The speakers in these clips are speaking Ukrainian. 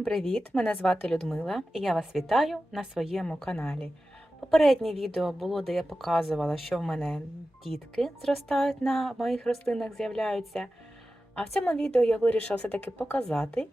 Всім привіт! Мене звати Людмила і я вас вітаю на своєму каналі. Попереднє відео було, де я показувала, що в мене дітки зростають на моїх рослинах, з'являються. А в цьому відео я вирішила все-таки показати,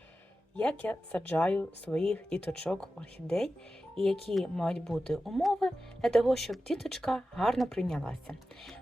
як я саджаю своїх діточок орхідей і які мають бути умови для того, щоб діточка гарно прийнялася.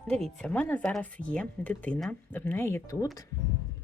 Дивіться, в мене зараз є дитина, в неї тут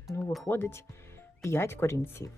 ну, виходить 5 корінців.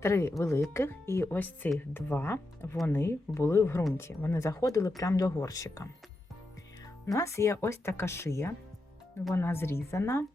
Три великих, і ось цих два вони були в ґрунті. Вони заходили прямо до горщика. У нас є ось така шия, вона зрізана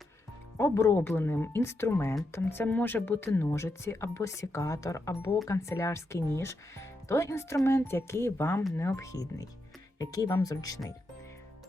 обробленим інструментом. Це може бути ножиці, або сікатор, або канцелярський ніж. Той інструмент, який вам необхідний, який вам зручний.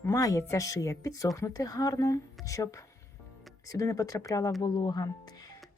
Має ця шия підсохнути гарно, щоб сюди не потрапляла волога.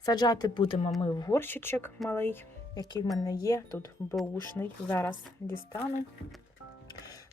Саджати будемо ми в горщичок малий, який в мене є. Тут баушний. Зараз дістану.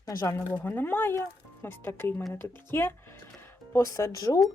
На жаль, нового немає. Ось такий в мене тут є. Посаджу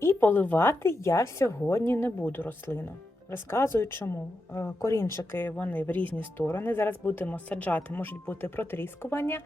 і поливати я сьогодні не буду рослину. Розказую чому. Е, Корінчики вони в різні сторони. Зараз будемо саджати, можуть бути протріскування,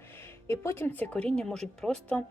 і потім ці коріння можуть просто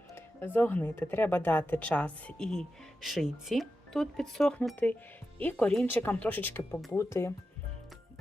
зогнити. Треба дати час і шийці тут підсохнути, і корінчикам трошечки побути,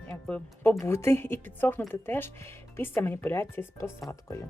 якби побути і підсохнути теж після маніпуляції з посадкою.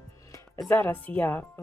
Зараз я е,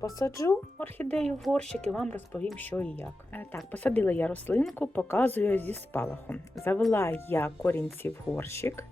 посаджу орхідею в горщик і вам розповім, що і як. Е, Так, посадила я рослинку, показую зі спалахом. Завела я корінці в горщик,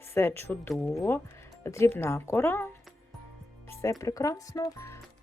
все чудово, дрібна кора, все прекрасно.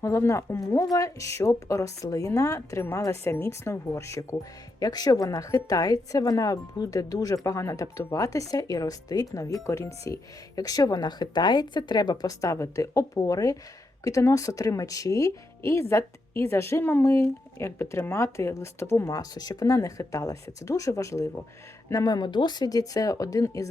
Головна умова, щоб рослина трималася міцно в горщику. Якщо вона хитається, вона буде дуже погано адаптуватися і ростить нові корінці. Якщо вона хитається, треба поставити опори, квітоносотримачі і за, і зажимами якби, тримати листову масу, щоб вона не хиталася. Це дуже важливо. На моєму досвіді це один із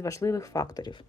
важливих факторів.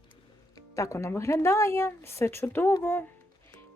Так воно виглядає, все чудово.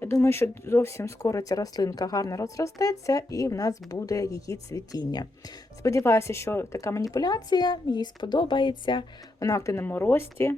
Я думаю, що зовсім скоро ця рослинка гарно розростеться і в нас буде її цвітіння. Сподіваюся, що така маніпуляція їй сподобається, вона в активному рості.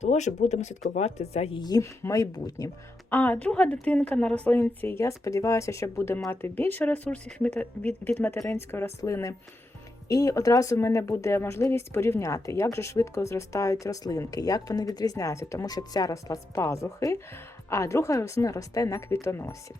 Тож будемо слідкувати за її майбутнім. А друга дитинка на рослинці, я сподіваюся, що буде мати більше ресурсів від материнської рослини. І одразу в мене буде можливість порівняти, як же швидко зростають рослинки, як вони відрізняються, тому що ця росла з пазухи, а друга рослина росте на квітоносі.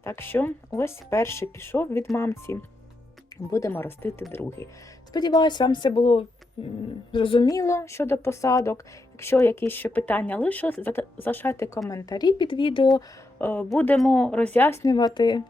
Так що, ось перший пішов від мамці, будемо ростити другий. Сподіваюсь, вам все було зрозуміло щодо посадок. Якщо якісь ще питання лишились, залишайте коментарі під відео, будемо роз'яснювати,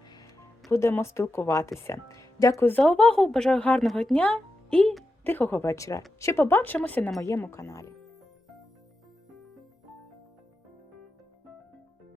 будемо спілкуватися. Дякую за увагу, бажаю гарного дня і тихого вечора. Ще побачимося на моєму каналі.